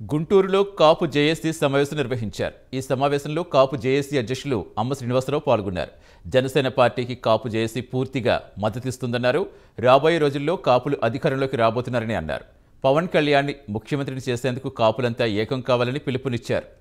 గుంటూరులో కాపు జేఏసీ సమావేశం నిర్వహించారు. ఈ సమావేశంలో కాపు జేఏసీ అధ్యక్షులు అమ్మ శ్రీనివాసరావు పాల్గొన్నారు. జనసేన పార్టీకి కాపు జేఏసీ పూర్తిగా మద్దతిస్తుందన్నారు. రాబోయే రోజుల్లో కాపులు అధికారంలోకి రాబోతున్నారని అన్నారు. పవన్ కళ్యాణ్ ముఖ్యమంత్రిని చేసేందుకు కాపులంతా ఏకం కావాలని పిలుపునిచ్చారు.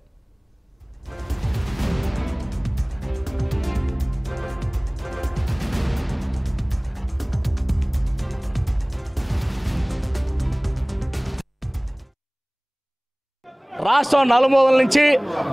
రాష్ట్రం నలుమూలల నుంచి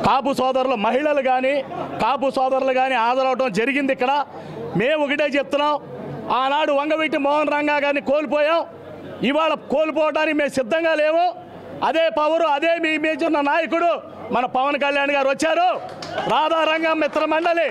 కాపు సోదరులు మహిళలు కానీ కాపు సోదరులు కానీ హాజరవడం జరిగింది ఇక్కడ. మేము ఒకటే చెప్తున్నాం ఆనాడు వంగవీటి మోహన్ రంగా గారిని కోల్పోయాం. ఇవాళ కోల్పోవడానికి మేము సిద్ధంగా లేవు అదే పవరు అదే మీ మీచున్న నాయకుడు మన పవన్ కళ్యాణ్ గారు వచ్చారు. రాధారంగం మిత్ర మండలి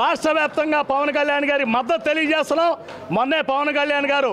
రాష్ట్ర వ్యాప్తంగా పవన్ కళ్యాణ్ గారి మద్దతు తెలియజేస్తున్నాం. మొన్నే పవన్ కళ్యాణ్ గారు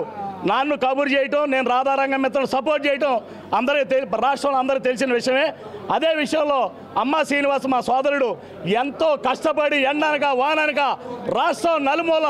నాన్ను కబురు చేయటం నేను రాధారంగం మిత్రను సపోర్ట్ చేయటం అందరికీ తెలి రాష్ట్రంలో అందరికీ తెలిసిన విషయమే. అదే విషయంలో అమ్మ శ్రీనివాస్ మా సోదరుడు ఎంతో కష్టపడి ఎండనక వాననక రాష్ట్రం నలుమూల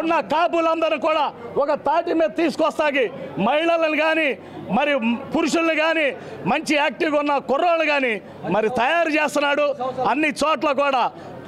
ఉన్న కాపులందరూ కూడా ఒక తాటి మీద తీసుకొస్తాకి మహిళలను కానీ మరి పురుషుల్ని కానీ మంచి యాక్టివ్గా ఉన్న కుర్రోళ్ళు కానీ మరి తయారు చేస్తున్నాడు. అన్ని చోట్ల కూడా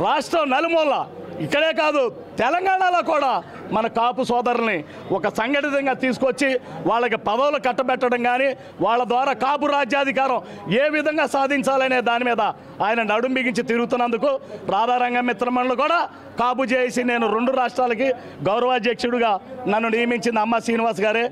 రాష్ట్రం నలుమూల ఇక్కడే కాదు తెలంగాణలో కూడా మన కాపు సోదరుల్ని ఒక సంఘటితంగా తీసుకొచ్చి వాళ్ళకి పదవులు కట్టబెట్టడం కానీ వాళ్ళ ద్వారా కాపు రాజ్యాధికారం ఏ విధంగా సాధించాలనే దాని మీద ఆయన నడుం బిగించి తిరుగుతున్నందుకు రాధారంగ మిత్రమణులు కూడా కాపు చేసి నేను రెండు రాష్ట్రాలకి గౌరవాధ్యక్షుడిగా నన్ను నియమించింది అమ్మ శ్రీనివాస్ గారే.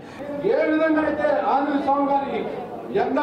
ఏ విధంగా అయితే ఆంజనేయ స్వామి గారి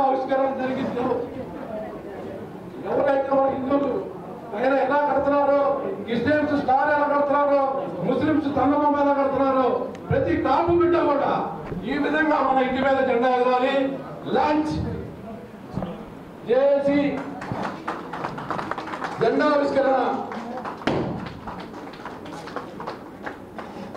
ఆవిష్కరణ జరిగిందో ఎవరైతే మన హిందువులు ఆయన ఎలా కడుతున్నారో క్రిస్టియన్స్ స్టార్ ఎలా కడుతున్నారు ముస్లింస్ తంగమం ఎలా కడుతున్నారు. ప్రతి కాపు బిడ్డ కూడా ఈ విధంగా మన ఇంటి మీద జెండా ఎగరాలి. లంచ్. చేసి జెండా ఆవిష్కరణ.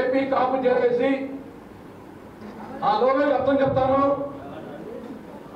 ఏపీ కాపు చేసి ఆ లోగో అర్థం చెప్తాను.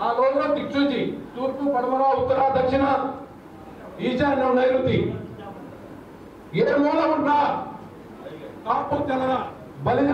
ఆ లోగో దిక్సూచి తూర్పు పడమర ఉత్తర దక్షిణ ఈశాన్యం నైరుతి. ఏ మూల ఉన్నా కాపు తెల బలిన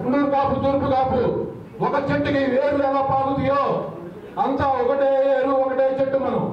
ఉండూరు కాపు తూర్పు కాపు. ఒక చెట్టుకి వేరు ఎలా పాకుతాయో అంతా ఒకటే ఏరు ఒకటే చెట్టు మనం.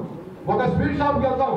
ఒక స్వీట్ షాప్కి వెళ్తాం.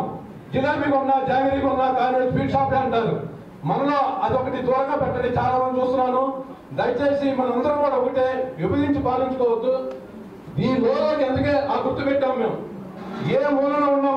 జిలేబీ కొన్నా జాగిరీ కొన్నా కానీ స్వీట్ షాప్ అంటారు. మనలో అదొకటి దూరంగా పెట్టండి. చాలా మంది చూస్తున్నాను. దయచేసి మనందరం కూడా ఒకటే విభజించి పాలించుకోవద్దు. ఈ మూలానికి అందుకే ఆ గుర్తు పెట్టాం మేము. ఏ మూలన ఉన్నాం